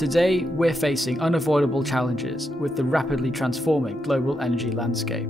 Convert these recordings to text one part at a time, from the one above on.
Today, we're facing unavoidable challenges with the rapidly transforming global energy landscape.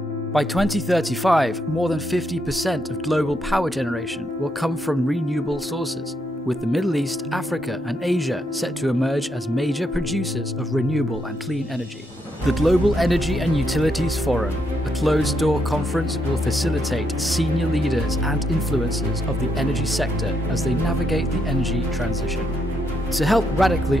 By 2035, more than 50% of global power generation will come from renewable sources, with the Middle East, Africa, and Asia set to emerge as major producers of renewable and clean energy. The Global Energy and Utilities Forum, a closed door conference, will facilitate senior leaders and influencers of the energy sector as they navigate the energy transition. To help radically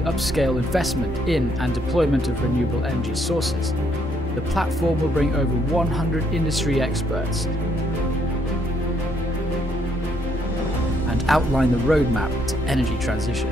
upscale investment in and deployment of renewable energy sources, the platform will bring over 100 industry experts and outline the roadmap to energy transition.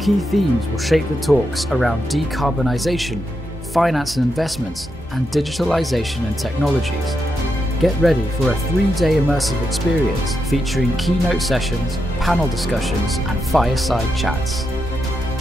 Key themes will shape the talks around decarbonisation, finance and investments, and digitalisation and technologies. Get ready for a three day immersive experience featuring keynote sessions, panel discussions, and fireside chats.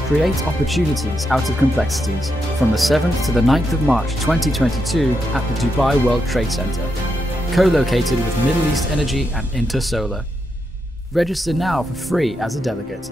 Create opportunities out of complexities from the 7th to the 9th of March 2022 at the Dubai World Trade Center, co-located with Middle East Energy and Intersolar. Register now for free as a delegate.